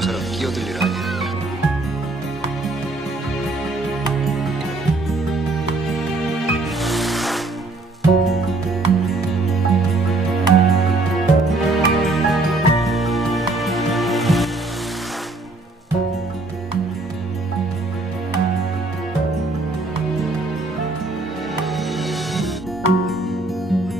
모르는 사람 끼어들 일 아니에요.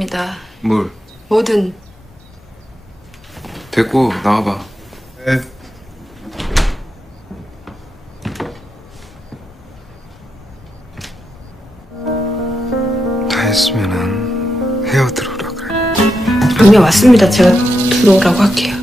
있습니다. 뭘? 뭐든 됐고 나와봐. 네. 다 했으면은 헤어 들어오라 그래. 이미 왔습니다. 제가 들어오라고 할게요.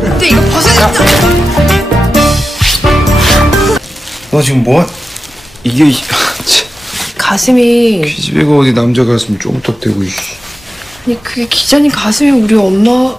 근데 이거 벗어야 너 지금 뭐? 이게 가슴이 기집애가 어디 남자 가슴 쫑떡대고 이씨. 아니 그게 기자님 가슴이 우리 엄마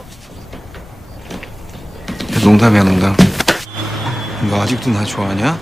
농담이야 농담. 너 아직도 나 좋아하냐?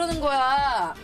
그러는 거야.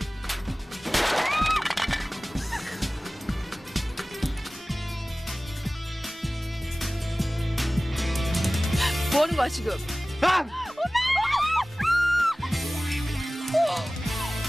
뭐 하는 거야 지금? 아! 엄마!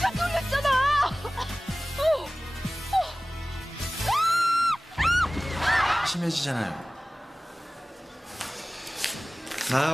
깜짝 놀랐잖아. 심해지잖아요. 나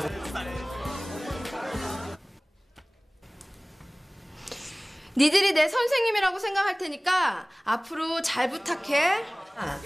니들이 내 선생님이라고 생각할 테니까 앞으로 잘 부탁해. 아,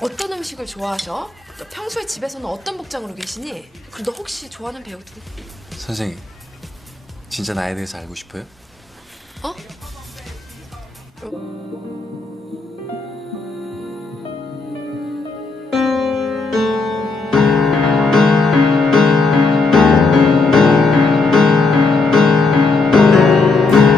어떤 음식을 좋아하셔? 또 평소에 집에서는 어떤 복장으로 계시니? 그리고 너 혹시 좋아하는 배우 누구? 선생님, 진짜 나에 대해서 알고 싶어요? 어? 편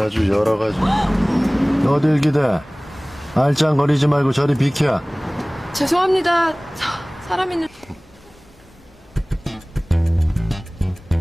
아주 여러 가지. 어딜 기대? 알짱거리지 말고 저리 비켜. 죄송합니다. 사- 사람 있는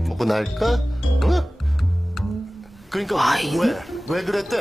먹고 날까? 응? 그러니까 왜? 왜 그랬대?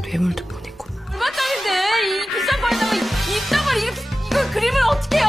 뇌물도 보내고. 얼마짜린데 이 비싼 거에다가 이딴 걸 이렇게 이거 그림을 어떻게 해요?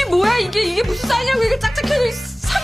이 뭐야 이게 이게 무슨 사이냐고 이게 짝짝해져 이삼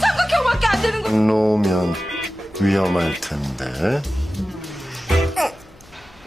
삼각형밖에 안 되는 거. 놓으면 위험할 텐데.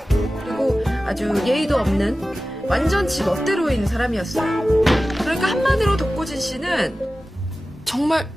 그리고 아주 예의도 없는 완전 지 멋대로인 사람이었어요. 그러니까 한마디로 덕고진 씨는 정말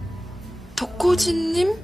덕고진님?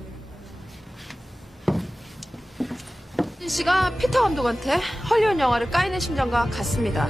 진 씨가 피터 감독한테 헐리우드 영화를 까이는 심정과 같습니다.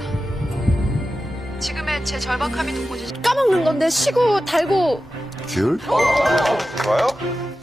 지금의 제 절박함이 덕고진 씨 까먹는 건데 쉬고 달고 귤? 스틱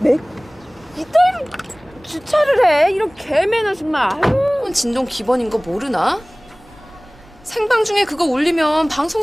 맥 이따위로 주차를 해 이런 개매너 정말 아유 진동 기본인 거 모르나? 생방 중에 그거 올리면 방송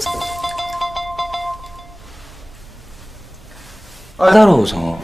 까다로워 서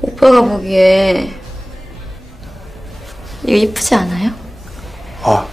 오빠가 보기에 이거 이쁘지 않아요? 아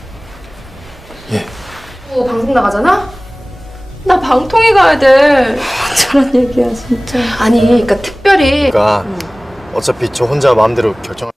예. 어, 방송 나가잖아? 나 방통위 가야 돼 저런 얘기야 진짜 아니 그러니까 특별히 그러니까 어차피 저 혼자 마음대로 결정.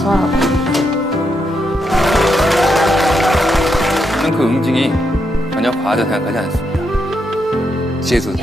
저는 그 응징이 전혀 과하다 생각하지 않습니다. 지혜수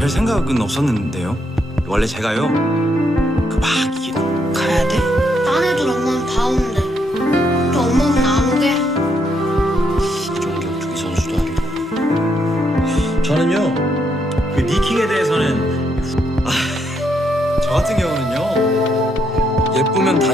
별 생각은 없었는데요. 원래 제가요.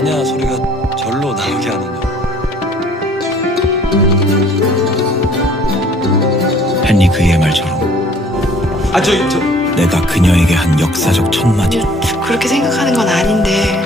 다냐 소리가 절로 나오게 하느냐. 헨리 그의 말처럼 아, 저, 저. 내가 그녀에게 한 역사적 첫마디 그렇게 생각하는 건 아닌데.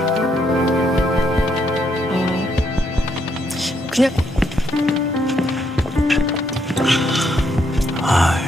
어, 그냥 아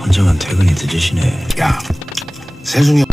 혼자만 퇴근이 늦으시네 야, 세중이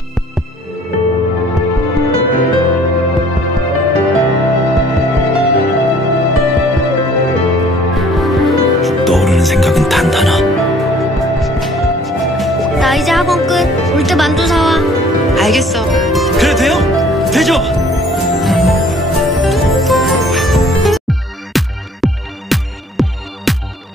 알겠어.